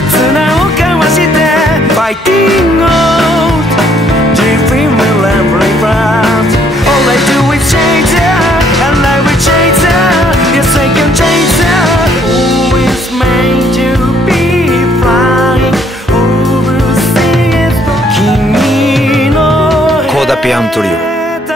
刹那を交わして Fighting on Dreaming remembering fast All I do is chase her And I will chase her Yes I can chase her Who is made to be flying? Who will see it? 君のコーダピアノトリオ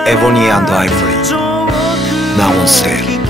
エボニーアイボリー Now on sale.